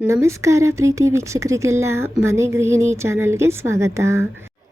ನಮಸ್ಕಾರ ಪ್ರೀತಿ ವೀಕ್ಷಕರಿಗೆಲ್ಲ, ಮನೆ ಗೃಹಿಣಿ ಚಾನಲ್ಗೆ ಸ್ವಾಗತ.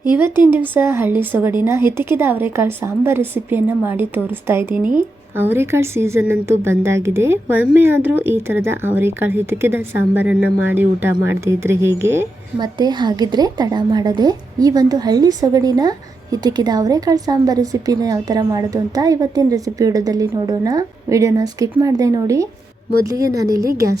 ಇವತ್ತಿನ ದಿವಸ ಹಳ್ಳಿ ಸೊಗಡಿನ ಹಿತಕಿದ ಅವರೆಕಾಳು ಸಾಂಬಾರ್ ರೆಸಿಪಿಯನ್ನು ಮಾಡಿ ತೋರಿಸ್ತಾ ಇದ್ದೀನಿ. ಅವರೆಕಾಳು ಸೀಸನ್ ಅಂತೂ ಬಂದಾಗಿದೆ. ಒಮ್ಮೆ ಆದರೂ ಈ ಥರದ ಅವರೆಕಾಳು ಹಿತಕಿದ ಸಾಂಬಾರನ್ನು ಮಾಡಿ ಊಟ ಮಾಡದೇ ಇದ್ರೆ ಹೇಗೆ? ಮತ್ತೆ ಹಾಗಿದ್ರೆ ತಡ ಮಾಡದೆ ಈ ಒಂದು ಹಳ್ಳಿ ಸೊಗಡಿನ ಹಿತಕಿದ ಅವರೆಕಾಳು ಸಾಂಬಾರ್ ರೆಸಿಪಿನ ಯಾವ ಥರ ಮಾಡೋದು ಅಂತ ಇವತ್ತಿನ ರೆಸಿಪಿ ವಿಡಿಯೋದಲ್ಲಿ ನೋಡೋಣ. ವಿಡಿಯೋನ ಸ್ಕಿಪ್ ಮಾಡದೆ ನೋಡಿ. ಮೊದಲಿಗೆ ನಾನಿಲ್ಲಿ ಗ್ಯಾಸ್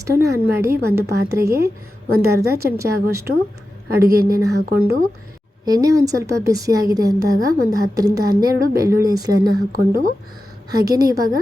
ಸ್ಟವ್ನ ಆನ್ ಮಾಡಿ ಒಂದು ಪಾತ್ರೆಗೆ ಒಂದು ಅರ್ಧ ಚಮಚ ಆಗುವಷ್ಟು ಅಡುಗೆ ಎಣ್ಣೆನ ಹಾಕ್ಕೊಂಡು, ಎಣ್ಣೆ ಒಂದು ಸ್ವಲ್ಪ ಬಿಸಿಯಾಗಿದೆ ಅಂದಾಗ ಒಂದು ಹತ್ತರಿಂದ ಹನ್ನೆರಡು ಬೆಳ್ಳುಳ್ಳಿ ಹೆಸಳನ್ನು ಹಾಕ್ಕೊಂಡು ಹಾಗೆಯೇ ಇವಾಗ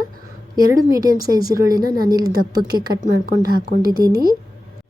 ಎರಡು ಮೀಡಿಯಮ್ ಸೈಜ್ ಈರುಳ್ಳಿನ ನಾನಿಲ್ಲಿ ದಪ್ಪಕ್ಕೆ ಕಟ್ ಮಾಡ್ಕೊಂಡು ಹಾಕ್ಕೊಂಡಿದ್ದೀನಿ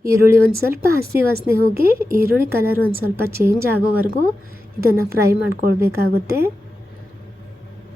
ಈರುಳ್ಳಿ ಒಂದು ಸ್ವಲ್ಪ ಹಸಿ ವಾಸನೆ ಹೋಗಿ, ಈರುಳ್ಳಿ ಕಲರ್ ಒಂದು ಸ್ವಲ್ಪ ಚೇಂಜ್ ಆಗೋವರೆಗೂ ಇದನ್ನು ಫ್ರೈ ಮಾಡ್ಕೊಳ್ಬೇಕಾಗುತ್ತೆ.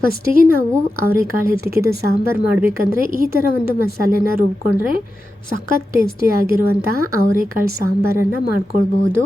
ಫಸ್ಟಿಗೆ ನಾವು ಅವರೆಕಾಳು ಹೆಚ್ಚಿಗಿದ ಸಾಂಬಾರು ಮಾಡಬೇಕಂದ್ರೆ ಈ ಥರ ಒಂದು ಮಸಾಲೆನ ರುಬ್ಕೊಂಡ್ರೆ ಸಖತ್ ಟೇಸ್ಟಿ ಆಗಿರುವಂತಹ ಅವರೆಕಾಳು ಸಾಂಬಾರನ್ನು ಮಾಡ್ಕೊಳ್ಬಹುದು.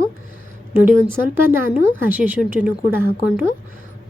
ನೋಡಿ, ಒಂದು ಸ್ವಲ್ಪ ನಾನು ಹಸಿ ಶುಂಠಿನೂ ಕೂಡ ಹಾಕ್ಕೊಂಡು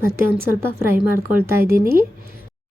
ಮತ್ತೆ ಒಂದು ಸ್ವಲ್ಪ ಫ್ರೈ ಮಾಡ್ಕೊಳ್ತಾ ಇದ್ದೀನಿ.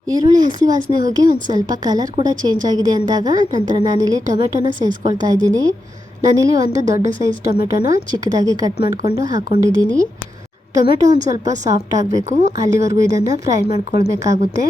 ಈರುಳ್ಳಿ ಹಸಿ ವಾಸನೆ ಹೋಗಿ ಒಂದು ಸ್ವಲ್ಪ ಕಲರ್ ಕೂಡ ಚೇಂಜ್ ಆಗಿದೆ ಅಂದಾಗ ನಂತರ ನಾನಿಲ್ಲಿ ಟೊಮೆಟೊನ ಸೇರಿಸ್ಕೊಳ್ತಾ ಇದ್ದೀನಿ. ನಾನಿಲ್ಲಿ ಒಂದು ದೊಡ್ಡ ಸೈಜ್ ಟೊಮೆಟೊನ ಚಿಕ್ಕದಾಗಿ ಕಟ್ ಮಾಡಿಕೊಂಡು ಹಾಕ್ಕೊಂಡಿದ್ದೀನಿ ಟೊಮೆಟೊ ಒಂದು ಸ್ವಲ್ಪ ಸಾಫ್ಟ್ ಆಗಬೇಕು. ಅಲ್ಲಿವರೆಗೂ ಇದನ್ನು ಫ್ರೈ ಮಾಡ್ಕೊಳ್ಬೇಕಾಗುತ್ತೆ.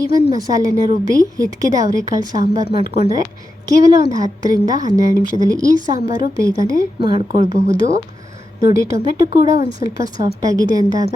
ಈ ಒಂದು ಮಸಾಲೆನ ರುಬ್ಬಿ ಹಿತ್ಕಿದ ಅವರೆಕಾಳು ಸಾಂಬಾರು ಮಾಡಿಕೊಂಡ್ರೆ ಕೇವಲ ಒಂದು ಹತ್ತರಿಂದ ಹನ್ನೆರಡು ನಿಮಿಷದಲ್ಲಿ ಈ ಸಾಂಬಾರು ಬೇಗನೆ ಮಾಡ್ಕೊಳ್ಬಹುದು. ನೋಡಿ, ಟೊಮೆಟೊ ಕೂಡ ಒಂದು ಸ್ವಲ್ಪ ಸಾಫ್ಟ್ ಆಗಿದೆ ಅಂದಾಗ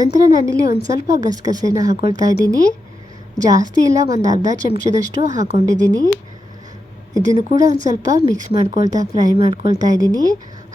ನಂತರ ನಾನಿಲ್ಲಿ ಒಂದು ಸ್ವಲ್ಪ ಗಸಗಸೆನ ಹಾಕ್ಕೊಳ್ತಾ ಇದ್ದೀನಿ. ಜಾಸ್ತಿ ಇಲ್ಲ, ಒಂದು ಅರ್ಧ ಚಮಚದಷ್ಟು ಹಾಕ್ಕೊಂಡಿದ್ದೀನಿ ಇದನ್ನು ಕೂಡ ಒಂದು ಸ್ವಲ್ಪ ಮಿಕ್ಸ್ ಮಾಡ್ಕೊಳ್ತಾ, ಫ್ರೈ ಮಾಡ್ಕೊಳ್ತಾ ಇದ್ದೀನಿ.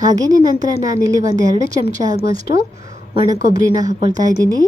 ಹಾಗೆಯೇ ನಂತರ ನಾನಿಲ್ಲಿ ಒಂದು ಎರಡು ಚಮಚ ಆಗುವಷ್ಟು ಒಣ ಕೊಬ್ಬರಿನ ಹಾಕ್ಕೊಳ್ತಾ ಇದ್ದೀನಿ.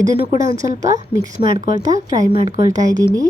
ಇದನ್ನು ಕೂಡ ಒಂದು ಸ್ವಲ್ಪ ಮಿಕ್ಸ್ ಮಾಡ್ಕೊಳ್ತಾ ಫ್ರೈ ಮಾಡ್ಕೊಳ್ತಾ ಇದ್ದೀನಿ.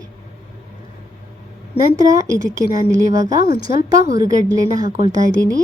ನಂತರ ಇದಕ್ಕೆ ನಾನಿಲ್ಲಿ ಇವಾಗ ಒಂದು ಸ್ವಲ್ಪ ಹುರಿಗಡ್ಲೆನ ಹಾಕ್ಕೊಳ್ತಾ ಇದ್ದೀನಿ.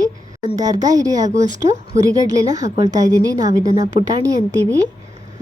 ಒಂದು ಅರ್ಧ ಹಿಡಿ ಆಗುವಷ್ಟು ಹುರಿಗಡ್ಲೆನ ಹಾಕ್ಕೊಳ್ತಾ ಇದ್ದೀನಿ. ನಾವು ಇದನ್ನು ಪುಟಾಣಿ ಅಂತೀವಿ.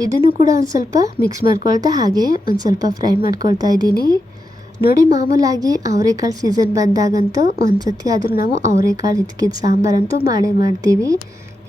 ಇದನ್ನು ಕೂಡ ಒಂದು ಸ್ವಲ್ಪ ಮಿಕ್ಸ್ ಮಾಡ್ಕೊಳ್ತಾ ಹಾಗೆ ಒಂದು ಸ್ವಲ್ಪ ಫ್ರೈ ಮಾಡ್ಕೊಳ್ತಾ ಇದ್ದೀನಿ. ನೋಡಿ, ಮಾಮೂಲಾಗಿ ಅವರೆಕಾಳು ಸೀಸನ್ ಬಂದಾಗಂತೂ ಒಂದು ಸತಿ ಆದರೂ ನಾವು ಅವರೆಕಾಳು ಹಿಚ್ಕಿದ ಸಾಂಬಾರಂತೂ ಮಾಡೇ ಮಾಡ್ತೀವಿ.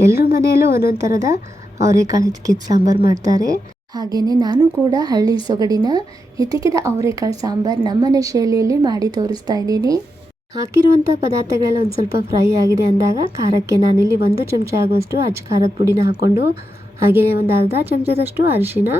ಎಲ್ಲರ ಮನೆಯಲ್ಲೂ ಒಂದೊಂದು ಥರದ ಅವರೆಕಾಳು ಹಿಚ್ಕಿದ ಸಾಂಬಾರು ಮಾಡ್ತಾರೆ. ಹಾಗೆಯೇ ನಾನು ಕೂಡ ಹಳ್ಳಿ ಸೊಗಡಿನ ಹಿತಕಿದ ಅವರೆಕಾಳು ಸಾಂಬಾರು ನಮ್ಮನೆ ಶೈಲಿಯಲ್ಲಿ ಮಾಡಿ ತೋರಿಸ್ತಾ ಇದ್ದೀನಿ. ಹಾಕಿರುವಂಥ ಪದಾರ್ಥಗಳೆಲ್ಲ ಒಂದು ಸ್ವಲ್ಪ ಫ್ರೈ ಆಗಿದೆ ಅಂದಾಗ ಖಾರಕ್ಕೆ ನಾನಿಲ್ಲಿ ಒಂದು ಚಮಚ ಆಗುವಷ್ಟು ಅಚ್ಚ ಖಾರದ ಪುಡಿನ ಹಾಕ್ಕೊಂಡು ಹಾಗೆಯೇ ಒಂದು ಅರ್ಧ ಚಮಚದಷ್ಟು ಅರಿಶಿನ,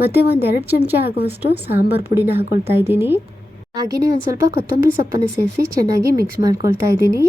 ಮತ್ತು ಒಂದೆರಡು ಚಮಚ ಆಗುವಷ್ಟು ಸಾಂಬಾರು ಪುಡಿನ ಹಾಕ್ಕೊಳ್ತಾ ಇದ್ದೀನಿ. ಹಾಗೆಯೇ ಒಂದು ಸ್ವಲ್ಪ ಕೊತ್ತಂಬರಿ ಸೊಪ್ಪನ್ನು ಸೇರಿಸಿ ಚೆನ್ನಾಗಿ ಮಿಕ್ಸ್ ಮಾಡ್ಕೊಳ್ತಾ ಇದ್ದೀನಿ.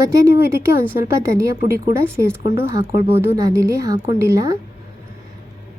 ಮತ್ತು ನೀವು ಇದಕ್ಕೆ ಒಂದು ಸ್ವಲ್ಪ ಧನಿಯಾ ಪುಡಿ ಕೂಡ ಸೇರಿಸ್ಕೊಂಡು ಹಾಕ್ಕೊಳ್ಬೋದು ನಾನಿಲ್ಲಿ ಹಾಕ್ಕೊಂಡಿಲ್ಲ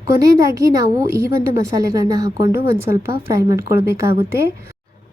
ಕೊನೆಯದಾಗಿ ನಾವು ಈ ಒಂದು ಮಸಾಲೆಗಳನ್ನು ಹಾಕ್ಕೊಂಡು ಒಂದು ಸ್ವಲ್ಪ ಫ್ರೈ ಮಾಡ್ಕೊಳ್ಬೇಕಾಗುತ್ತೆ.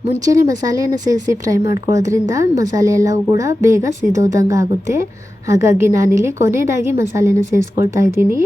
ಮುಂಚೆನೇ ಮಸಾಲೆಯನ್ನು ಸೇರಿಸಿ ಫ್ರೈ ಮಾಡ್ಕೊಳ್ಳೋದ್ರಿಂದ ಮಸಾಲೆ ಎಲ್ಲವೂ ಕೂಡ ಬೇಗ ಸಿದೋದಂಗೆ ಆಗುತ್ತೆ. ಹಾಗಾಗಿ ನಾನಿಲ್ಲಿ ಕೊನೆಯದಾಗಿ ಮಸಾಲೆನ ಸೇರಿಸ್ಕೊಳ್ತಾ ಇದ್ದೀನಿ.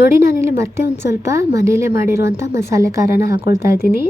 ನೋಡಿ ನಾನಿಲ್ಲಿ ಮತ್ತೆ ಒಂದು ಸ್ವಲ್ಪ ಮನೆಯಲ್ಲೇ ಮಾಡಿರುವಂಥ ಮಸಾಲೆ ಖಾರನ ಹಾಕ್ಕೊಳ್ತಾ ಇದ್ದೀನಿ.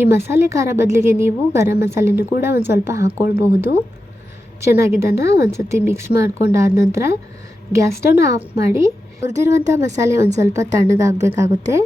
ಈ ಮಸಾಲೆ ಖಾರ ಬದಲಿಗೆ ನೀವು ಗರಂ ಮಸಾಲೆನೂ ಕೂಡ ಒಂದು ಸ್ವಲ್ಪ ಹಾಕ್ಕೊಳ್ಬಹುದು ಚೆನ್ನಾಗಿದ್ದನ್ನು ಒಂದು ಸತಿ ಮಿಕ್ಸ್ ಮಾಡ್ಕೊಂಡಾದ ನಂತರ ಗ್ಯಾಸ್ ಸ್ಟವ್ನ ಆಫ್ ಮಾಡಿ ಹುರಿದಿರುವಂಥ ಮಸಾಲೆ ಒಂದು ಸ್ವಲ್ಪ ತಣ್ಣಗಾಗಬೇಕಾಗುತ್ತೆ.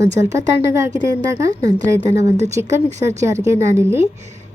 ಒಂದು ಸ್ವಲ್ಪ ತಣ್ಣಗಾಗಿದೆ ಅಂದಾಗ ನಂತರ ಇದನ್ನು ಒಂದು ಚಿಕ್ಕ ಮಿಕ್ಸರ್ ಜಾರ್ಗೆ ನಾನಿಲ್ಲಿ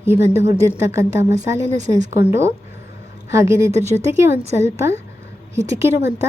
ಈ ಒಂದು ಹುರಿದಿರ್ತಕ್ಕಂಥ ಮಸಾಲೆನ ಸೇರಿಸ್ಕೊಂಡು ಹಾಗೆಯೇ ಇದ್ರ ಜೊತೆಗೆ ಒಂದು ಸ್ವಲ್ಪ ಹಿತಕಿರುವಂಥ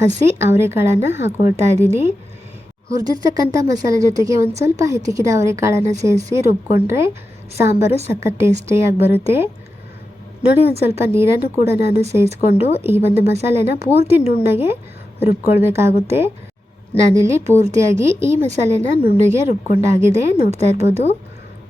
ಹಸಿ ಅವರೆಕಾಳನ್ನು ಹಾಕ್ಕೊಳ್ತಾ ಇದ್ದೀನಿ. ಹುರಿದಿರ್ತಕ್ಕಂಥ ಮಸಾಲೆ ಜೊತೆಗೆ ಒಂದು ಸ್ವಲ್ಪ ಹಿತಕಿದ ಅವರೆಕಾಳನ್ನು ಸೇರಿಸಿ ರುಬ್ಕೊಂಡ್ರೆ ಸಾಂಬಾರು ಸಖತ್ ಟೇಸ್ಟಿಯಾಗಿ ಬರುತ್ತೆ. ನೋಡಿ ಒಂದು ಸ್ವಲ್ಪ ನೀರನ್ನು ಕೂಡ ನಾನು ಸೇರಿಸ್ಕೊಂಡು ಈ ಒಂದು ಮಸಾಲೆನ ಪೂರ್ತಿ ನುಣ್ಣಗೆ ರುಬ್ಕೊಳ್ಬೇಕಾಗುತ್ತೆ. ನಾನಿಲ್ಲಿ ಪೂರ್ತಿಯಾಗಿ ಈ ಮಸಾಲೆನ ನುಣ್ಣಗೆ ರುಬ್ಕೊಂಡಾಗಿದೆ ನೋಡ್ತಾ ಇರ್ಬೋದು.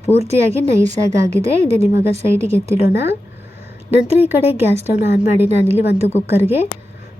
ಪೂರ್ತಿಯಾಗಿ ನೈಸಾಗಿ ಆಗಿದೆ. ಇದು ನಿಮಗೆ ಸೈಡಿಗೆ ಎತ್ತಿಡೋಣ. ನಂತರ ಈ ಕಡೆ ಗ್ಯಾಸ್ ಸ್ಟವ್ನ ಆನ್ ಮಾಡಿ ನಾನಿಲ್ಲಿ ಒಂದು ಕುಕ್ಕರ್ಗೆ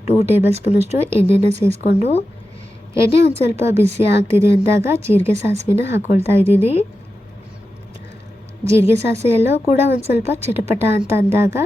ಟೂ ಟೇಬಲ್ ಸ್ಪೂನಷ್ಟು ಎಣ್ಣೆನ ಸೇರಿಸ್ಕೊಂಡು ಎಣ್ಣೆ ಒಂದು ಸ್ವಲ್ಪ ಬಿಸಿ ಆಗ್ತಿದೆ ಅಂದಾಗ ಜೀರಿಗೆ ಸಾಸಿವೆನ ಹಾಕ್ಕೊಳ್ತಾ ಇದ್ದೀನಿ. ಜೀರಿಗೆ ಸಾಸಿವೆ ಕೂಡ ಒಂದು ಸ್ವಲ್ಪ ಚಟಪಟ ಅಂತ ಅಂದಾಗ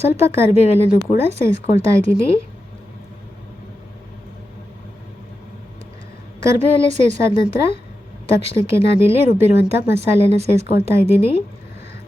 ಸ್ವಲ್ಪ ಕರಿಬೇವೆಲೆನು ಕೂಡ ಸೇರಿಸ್ಕೊಳ್ತಾ ಇದ್ದೀನಿ. ಕರಿಬೇವೆಲೆ ಸೇರಿಸಾದ ನಂತರ ತಕ್ಷಣಕ್ಕೆ ನಾನಿಲ್ಲಿ ರುಬ್ಬಿರುವಂಥ ಮಸಾಲೆನ ಸೇರಿಸ್ಕೊಳ್ತಾ ಇದ್ದೀನಿ.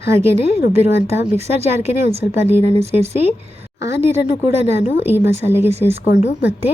ಹಾಗೆಯೇ ರುಬ್ಬಿರುವಂಥ ಮಿಕ್ಸರ್ ಜಾರ್ಗೆ ಒಂದು ಸ್ವಲ್ಪ ನೀರನ್ನು ಸೇರಿಸಿ ಆ ನೀರನ್ನು ಕೂಡ ನಾನು ಈ ಮಸಾಲೆಗೆ ಸೇರಿಸ್ಕೊಂಡು ಮತ್ತು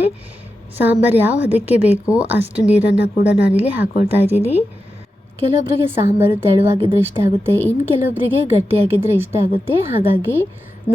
ಸಾಂಬಾರು ಯಾವ ಹದಕ್ಕೆ ಬೇಕೋ ಅಷ್ಟು ನೀರನ್ನು ಕೂಡ ನಾನಿಲ್ಲಿ ಹಾಕ್ಕೊಳ್ತಾ ಇದ್ದೀನಿ. ಕೆಲವೊಬ್ಬರಿಗೆ ಸಾಂಬಾರು ತೆಳುವಾಗಿದ್ದರೆ ಇಷ್ಟ ಆಗುತ್ತೆ ಇನ್ನು ಕೆಲವೊಬ್ಬರಿಗೆ ಗಟ್ಟಿಯಾಗಿದ್ದರೆ ಇಷ್ಟ ಆಗುತ್ತೆ. ಹಾಗಾಗಿ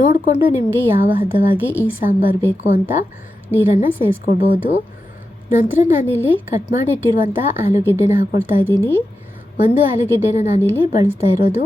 ನೋಡಿಕೊಂಡು ನಿಮಗೆ ಯಾವ ಹದವಾಗಿ ಈ ಸಾಂಬಾರು ಬೇಕು ಅಂತ ನೀರನ್ನು ಸೇರಿಸ್ಕೊಳ್ಬೋದು. ನಂತರ ನಾನಿಲ್ಲಿ ಕಟ್ ಮಾಡಿಟ್ಟಿರುವಂಥ ಆಲೂಗೆಡ್ಡೆನ ಹಾಕ್ಕೊಳ್ತಾ ಇದ್ದೀನಿ. ಒಂದು ಆಲೂಗೆಡ್ಡೆನ ನಾನಿಲ್ಲಿ ಬಳಸ್ತಾ ಇರೋದು.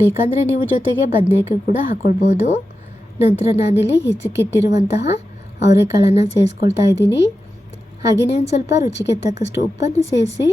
ಬೇಕಂದರೆ ನೀವು ಜೊತೆಗೆ ಬದನೆಕಾಯಿ ಕೂಡ ಹಾಕ್ಕೊಳ್ಬೋದು ನಂತರ ನಾನಿಲ್ಲಿ ಹಿಚಕಿಟ್ಟಿರುವಂತಹ ಅವರೆಕಾಳನ್ನು ಸೇರಿಸ್ಕೊಳ್ತಾ ಇದ್ದೀನಿ. ಹಾಗೆಯೇ ಒಂದು ಸ್ವಲ್ಪ ರುಚಿಗೆ ತಕ್ಕಷ್ಟು ಉಪ್ಪನ್ನು ಸೇರಿಸಿ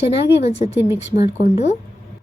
ಚೆನ್ನಾಗಿ ಒಂದು ಸರ್ತಿ ಮಿಕ್ಸ್ ಮಾಡಿಕೊಂಡು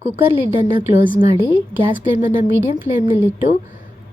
ಕುಕ್ಕರ್ ಲಿಡ್ಡನ್ನು ಕ್ಲೋಸ್ ಮಾಡಿ ಗ್ಯಾಸ್ ಫ್ಲೇಮನ್ನು ಮೀಡಿಯಮ್ ಫ್ಲೇಮ್ನಲ್ಲಿಟ್ಟು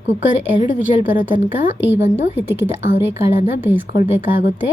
ಕುಕ್ಕರ್ ಎರಡು ವಿಜಲ್ ಬರೋ ತನಕ ಈ ಒಂದು ಹಿತಕಿದ ಅವರೆಕಾಳನ್ನು ಬೇಯಿಸ್ಕೊಳ್ಬೇಕಾಗುತ್ತೆ.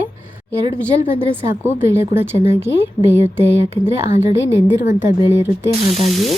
ಎರಡು ವಿಜಲ್ ಬಂದರೆ ಸಾಕು, ಬೇಳೆ ಕೂಡ ಚೆನ್ನಾಗಿ ಬೇಯುತ್ತೆ. ಯಾಕೆಂದರೆ ಆಲ್ರೆಡಿ ನೆಂದಿರುವಂಥ ಬೇಳೆ ಇರುತ್ತೆ, ಹಾಗಾಗಿ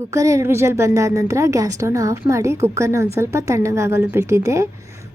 ಕುಕ್ಕರ್ ಎರಡು ವಿಜಲ್ ಬಂದಾದ ನಂತರ ಗ್ಯಾಸ್ ಸ್ಟವ್ನ ಆಫ್ ಮಾಡಿ ಕುಕ್ಕರ್ನ ಒಂದು ಸ್ವಲ್ಪ ತಣ್ಣಗಾಗಲು ಬಿಟ್ಟಿದ್ದೆ.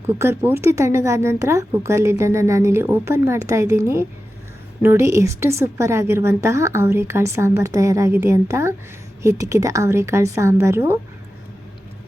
ಕುಕ್ಕರ್ ಪೂರ್ತಿ ತಣ್ಣಗಾದ ನಂತರ ಕುಕ್ಕರ್ ಲಿಡ್ಡನ್ನು ನಾನಿಲ್ಲಿ ಓಪನ್ ಮಾಡ್ತಾ ಇದ್ದೀನಿ. ನೋಡಿ ಎಷ್ಟು ಸೂಪರ್ ಆಗಿರುವಂತಹ ಅವರೆಕಾಳು ಸಾಂಬಾರು ತಯಾರಾಗಿದೆ ಅಂತ. ಹಿಟ್ಟಿಕ್ಕಿದ ಅವರೆಕಾಳು ಸಾಂಬಾರು.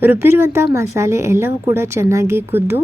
ರುಬ್ಬಿರುವಂಥ ಮಸಾಲೆ ಎಲ್ಲವೂ ಕೂಡ ಚೆನ್ನಾಗಿ ಕುದ್ದು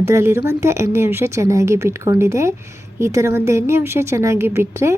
ಅದರಲ್ಲಿರುವಂಥ ಎಣ್ಣೆ ಅಂಶ ಚೆನ್ನಾಗಿ ಬಿಟ್ಕೊಂಡಿದೆ. ಈ ಥರ ಒಂದು ಎಣ್ಣೆ ಅಂಶ ಚೆನ್ನಾಗಿ ಬಿಟ್ಟರೆ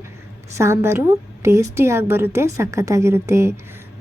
ಸಾಂಬಾರು ಟೇಸ್ಟಿಯಾಗಿ ಬರುತ್ತೆ, ಸಖತ್ತಾಗಿರುತ್ತೆ.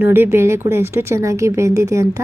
ನೋಡಿ ಬೇಳೆ ಕೂಡ ಎಷ್ಟು ಚೆನ್ನಾಗಿ ಬೆಂದಿದೆ ಅಂತ.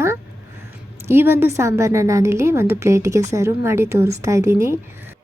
ಈ ಒಂದು ಸಾಂಬಾರನ್ನ ನಾನಿಲ್ಲಿ ಒಂದು ಪ್ಲೇಟಿಗೆ ಸರ್ವ್ ಮಾಡಿ ತೋರಿಸ್ತಾ ಇದ್ದೀನಿ.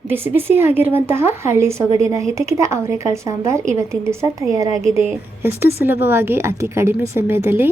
ಬಿಸಿ ಬಿಸಿ ಆಗಿರುವಂತಹ ಹಳ್ಳಿ ಸೊಗಡಿನ ಹಿತಕಿದ ಅವರೆಕಾಳು ಸಾಂಬಾರ್ ಇವತ್ತಿನ ದಿವಸ ತಯಾರಾಗಿದೆ. ಎಷ್ಟು ಸುಲಭವಾಗಿ ಅತಿ ಕಡಿಮೆ ಸಮಯದಲ್ಲಿ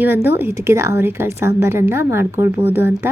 ಈ ಒಂದು ಹಿತಕಿದ ಅವರೆಕಾಳು ಸಾಂಬಾರನ್ನು ಮಾಡ್ಕೊಳ್ಬೋದು ಅಂತ.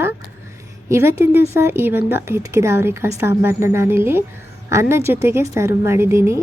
ಇವತ್ತಿನ ದಿವಸ ಈ ಒಂದು ಹಿತಕಿದ ಅವರೆಕಾಳು ಸಾಂಬಾರನ್ನ ನಾನಿಲ್ಲಿ ಅನ್ನದ ಜೊತೆಗೆ ಸರ್ವ್ ಮಾಡಿದ್ದೀನಿ.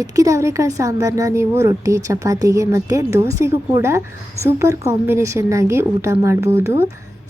ಹಿತ್ಕಿದ ಅವರೆಕಾಳು ಸಾಂಬಾರನ್ನ ನೀವು ರೊಟ್ಟಿ, ಚಪಾತಿಗೆ ಮತ್ತು ದೋಸೆಗೂ ಕೂಡ ಸೂಪರ್ ಕಾಂಬಿನೇಷನ್ ಆಗಿ ಊಟ ಮಾಡ್ಬೋದು.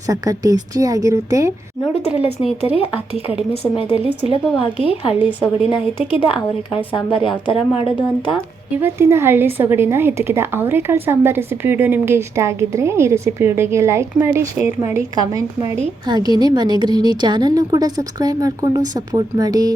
ಸಖತ್ ಟೇಸ್ಟಿ ಆಗಿರುತ್ತೆ. ನೋಡಿದ್ರಲ್ಲ ಸ್ನೇಹಿತರೆ, ಅತಿ ಕಡಿಮೆ ಸಮಯದಲ್ಲಿ ಸುಲಭವಾಗಿ ಹಳ್ಳಿ ಸೊಗಡಿನ ಹಿತಕಿದ ಅವರೆಕಾಳು ಸಾಂಬಾರ್ ಯಾವ ಥರ ಮಾಡೋದು ಅಂತ? ಇವತ್ತಿನ ಹಳ್ಳಿ ಸೊಗಡಿನ ಹಿತಕಿದ ಅವರೆಕಾಳು ಸಾಂಬಾರ್ ರೆಸಿಪಿ ವಿಡಿಯೋ ನಿಮಗೆ ಇಷ್ಟ ಆಗಿದ್ರೆ ಈ ರೆಸಿಪಿ ವಿಡಿಯೋಗೆ ಲೈಕ್ ಮಾಡಿ, ಶೇರ್ ಮಾಡಿ, ಕಮೆಂಟ್ ಮಾಡಿ. ಹಾಗೆಯೇ ಮನೆ ಗೃಹಿಣಿ ಚಾನಲ್ನು ಕೂಡ ಸಬ್ಸ್ಕ್ರೈಬ್ ಮಾಡಿಕೊಂಡು ಸಪೋರ್ಟ್ ಮಾಡಿ.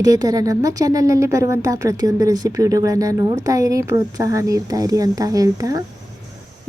ಇದೇ ಥರ ನಮ್ಮ ಚಾನಲಲ್ಲಿ ಬರುವಂತಹ ಪ್ರತಿಯೊಂದು ರೆಸಿಪಿ ವಿಡಿಯೋಗಳನ್ನು ನೋಡ್ತಾ ಇರಿ, ಪ್ರೋತ್ಸಾಹ ನೀಡ್ತಾ ಇರಿ ಅಂತ ಹೇಳ್ತಾ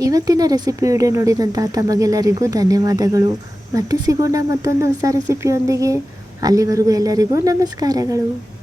ಇವತ್ತಿನ ರೆಸಿಪಿ ವಿಡಿಯೋ ನೋಡಿದಂತಹ ತಮಗೆಲ್ಲರಿಗೂ ಧನ್ಯವಾದಗಳು. ಮತ್ತೆ ಸಿಗೋಣ ಮತ್ತೊಂದು ಹೊಸ ರೆಸಿಪಿಯೊಂದಿಗೆ ಅಲ್ಲಿವರೆಗೂ ಎಲ್ಲರಿಗೂ ನಮಸ್ಕಾರಗಳು.